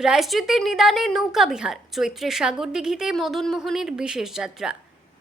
প্রায়শ্চিত্তের নিদানে নৌকা বিহার, চৈত্রে সাগর দিঘিতে মদনমোহনের বিশেষ যাত্রা।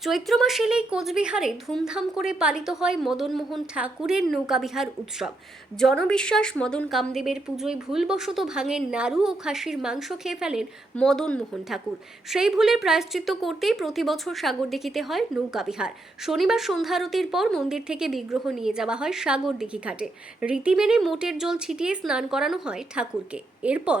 চৈত্র মাস এলেই কোচবিহারে ধুমধাম করে পালিত হয় মদনমোহন ঠাকুরের নৌকাবিহার উৎসব। জনবিশ্বাস মদন কামদেবের পুজোয় ভুলবশত ভাঙেন নাড়ু ও খাসির মাংস খেয়ে ফেলেন মদনমোহন ঠাকুর। সেই ভুলের প্রায়শ্চিত্ত করতেই প্রতি বছর সাগর দিঘিতে হয় নৌকাবিহার শনিবার সন্ধ্যা আরতির পর মন্দির থেকে বিগ্রহ নিয়ে যাওয়া হয় সাগর দিঘি ঘাটে। রীতি মেনে মোটের জল ছিটিয়ে স্নান করানো হয় ঠাকুরকে। এরপর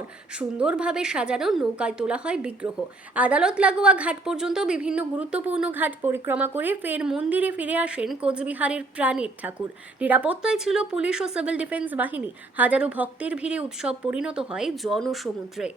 সুন্দরভাবে সাজানো নৌকায় তোলা হয় বিগ্রহ। আদালত লাগোয়া ঘাট পর্যন্ত বিভিন্ন গুরুত্বপূর্ণ ঘাট পরিক্রমা করে ফের মন্দিরে ফিরে আসেন কোচবিহারের প্রাণের ঠাকুর। নিরাপত্তায় ছিল পুলিশ ও সিভিল ডিফেন্স বাহিনী। হাজারো ভক্তের ভিড়ে উৎসব পরিণত হয় জনসমুদ্রে।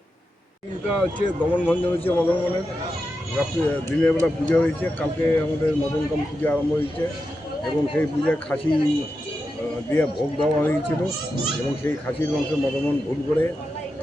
এটা হচ্ছে দমন ভঞ্জন হচ্ছে রাত্রে দিনের বেলা পূজা হয়েছে। কালকে আমাদের মদনকাম পূজা আরম্ভ হয়েছে এবং সেই পূজায় খাসি দিয়ে ভোগ দেওয়া হয়েছিল এবং সেই খাসির মাংস মদনমোহন ভুল করে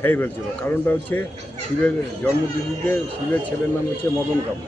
খেয়ে ফেলছিল কারণটা হচ্ছে শিবের জন্মতিথিতে শিবের ছেলের নাম হচ্ছে মদনকাম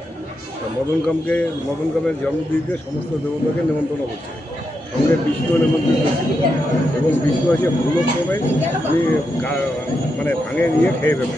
তা মদনকামকে মদনকামের জন্মতিথিতে সমস্ত দেবতাকে নিমন্ত্রণ করছে। সঙ্গে বিষ্ণু নিমন্ত্রিত ছিল। এবং বিষ্ণু আছে ভুলক্রমে উনি মানে ভাঙে নিয়ে খেয়ে ফেলে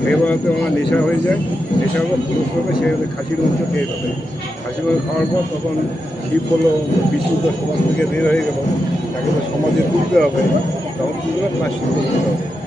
খেয়ে ফেলাতে আমার নেশা হয়ে যায়। নেশা হলে ভুলক্রমে সে খাসির মাংস খেয়ে ফেলে। খাসির মাংস খাওয়ার পর তখন শিব বলল, বিষ্ণু তো সমাজ থেকে বের হয়ে গেল। তাকে তো সমাজে তুলতে হবে। তখন কী করে প্লাস্টিক করতে হবে।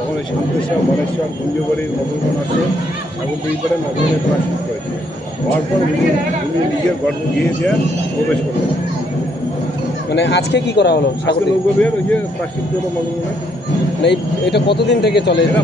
তখন ওই শান্তেশ্বর গণেশ্বর কুঞ্জবাড়ির মদনগণ আসে সাগরদিঘি করে মদনের প্লাস্টিক করেছে হওয়ার পর উনি নিজের গর্ব গিয়ে দিয়ে প্রবেশ করলেন। মানে আজকে কি করা হলো ওই যে হলো মানে এই- এটা কতদিন থেকে চলে? এটা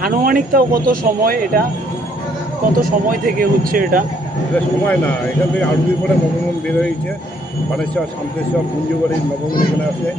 আনুমানিক তাও কত সময় এটা? কত সময় থেকে হচ্ছে এটা? এটা সময় না, এখান থেকে আরবি পরে নবমন বের হয়েছে। বানেশ্বর, শান্তেশ্বর কুঞ্জবাড়ির নবমন এখানে আসে।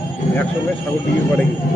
একসঙ্গে সাগর সাগরদিঘির পাড়ে গেছে।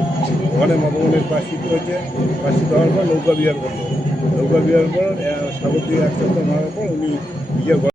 ওখানে নবমনের প্লাস্টিক হয়েছে। প্লাস্টিক হওয়ার পর নৌকা বিহার করল। নৌকা বিহার পর সাগর এক সপ্তাহ মারার পর উনি নিজের